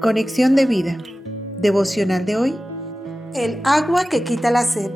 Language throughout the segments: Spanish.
Conexión de vida. Devocional de hoy. El agua que quita la sed.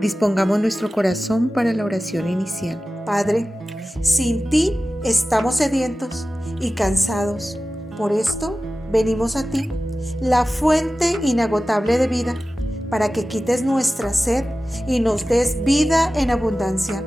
Dispongamos nuestro corazón para la oración inicial. Padre, sin ti estamos sedientos y cansados. Por esto venimos a ti, la fuente inagotable de vida, para que quites nuestra sed y nos des vida en abundancia,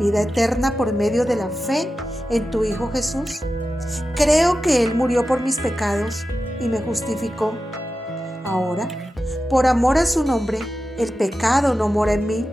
vida eterna por medio de la fe en tu Hijo Jesús. Creo que Él murió por mis pecados y me justificó. Ahora, por amor a su nombre, el pecado no mora en mí,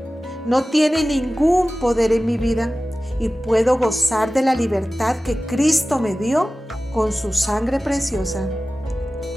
no tiene ningún poder en mi vida y puedo gozar de la libertad que Cristo me dio con su sangre preciosa.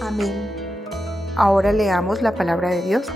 Amén. Ahora leamos la palabra de Dios.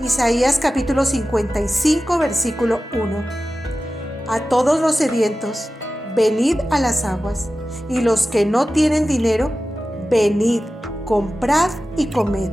Isaías capítulo 55 versículo 1. A todos los sedientos, venid a las aguas, y los que no tienen dinero, venid, comprad y comed.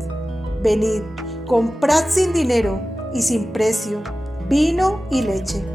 Venid, comprad sin dinero y sin precio, vino y leche.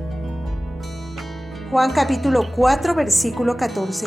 Juan capítulo 4 versículo 14.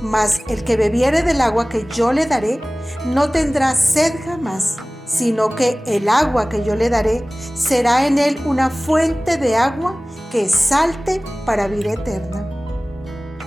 Mas el que bebiere del agua que yo le daré, no tendrá sed jamás, sino que el agua que yo le daré será en él una fuente de agua que salte para vida eterna.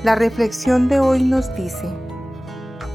La reflexión de hoy nos dice,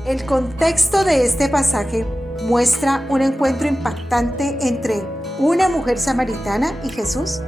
el contexto de este pasaje muestra un encuentro impactante entre una mujer samaritana y Jesús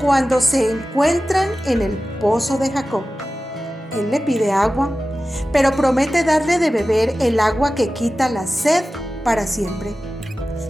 cuando se encuentran en el pozo de Jacob. Él le pide agua, pero promete darle de beber el agua que quita la sed para siempre.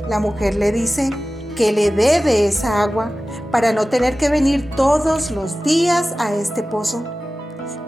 La mujer le dice que le dé de esa agua para no tener que venir todos los días a este pozo.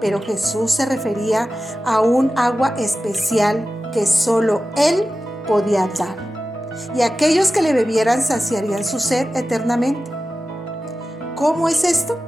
Pero Jesús se refería a un agua especial que solo Él podía dar. Y aquellos que le bebieran saciarían su sed eternamente. ¿Cómo es esto?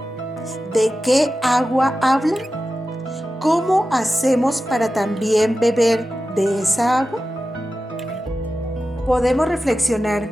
¿De qué agua habla? ¿Cómo hacemos para también beber de esa agua? Podemos reflexionar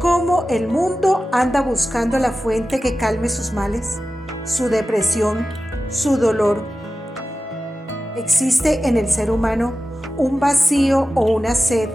cómo el mundo anda buscando la fuente que calme sus males, su depresión, su dolor. Existe en el ser humano un vacío o una sed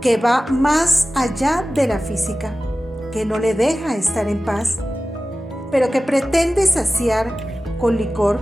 que va más allá de la física, que no le deja estar en paz, pero que pretende saciar con licor,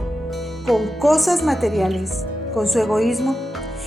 con cosas materiales, con su egoísmo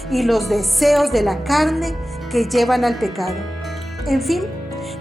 y los deseos de la carne que llevan al pecado. En fin,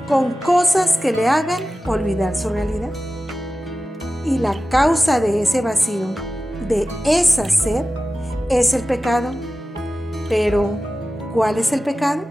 con cosas que le hagan olvidar su realidad. Y la causa de ese vacío, de esa sed, es el pecado. Pero, ¿cuál es el pecado?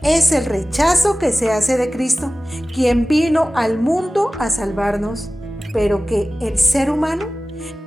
Es el rechazo que se hace de Cristo, quien vino al mundo a salvarnos, pero que el ser humano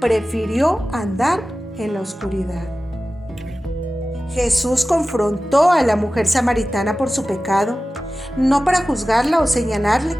prefirió andar en la oscuridad. Jesús confrontó a la mujer samaritana por su pecado, no para juzgarla o señalarle,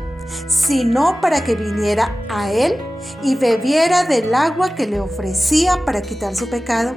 sino para que viniera a Él y bebiera del agua que le ofrecía para quitar su pecado,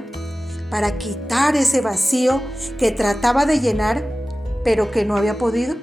para quitar ese vacío que trataba de llenar, pero que no había podido.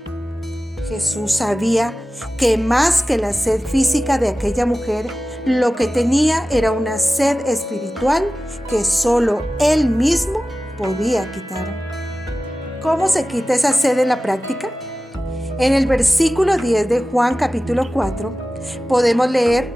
Jesús sabía que más que la sed física de aquella mujer, lo que tenía era una sed espiritual que solo Él mismo podía quitar. ¿Cómo se quita esa sed en la práctica? En el versículo 10 de Juan capítulo 4 podemos leer,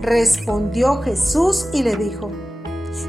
respondió Jesús y le dijo,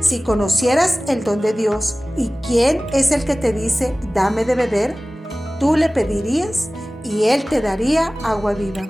si conocieras el don de Dios y quién es el que te dice, dame de beber, tú le pedirías y él te daría agua viva.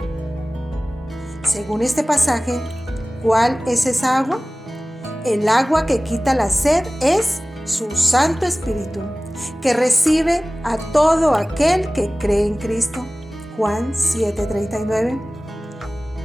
Según este pasaje, ¿cuál es esa agua? El agua que quita la sed es su Santo Espíritu que recibe a todo aquel que cree en Cristo. Juan 7:39.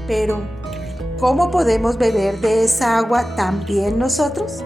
Pero, ¿cómo podemos beber de esa agua también nosotros?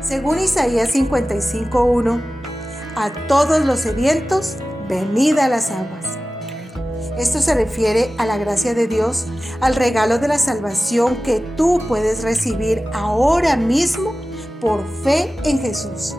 Según Isaías 55:1, a todos los sedientos, venid a las aguas. Esto se refiere a la gracia de Dios, al regalo de la salvación que tú puedes recibir ahora mismo por fe en Jesús.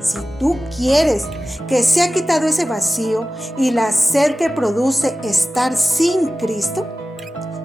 Si tú quieres que sea quitado ese vacío y la sed que produce estar sin Cristo,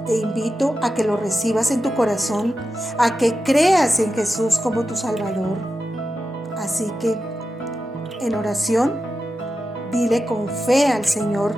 te invito a que lo recibas en tu corazón, a que creas en Jesús como tu Salvador. Así que En oración, dile con fe al Señor,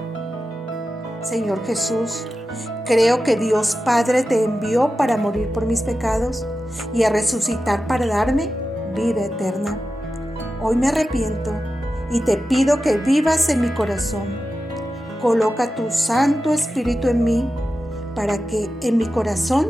Señor Jesús, creo que Dios Padre te envió para morir por mis pecados y a resucitar para darme vida eterna. Hoy me arrepiento y te pido que vivas en mi corazón. Coloca tu Santo Espíritu en mí para que en mi corazón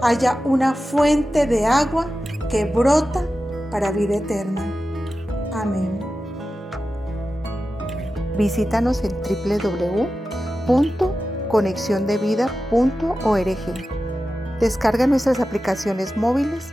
haya una fuente de agua que brota para vida eterna. Amén. Visítanos en www.conexiondevida.org. Descarga nuestras aplicaciones móviles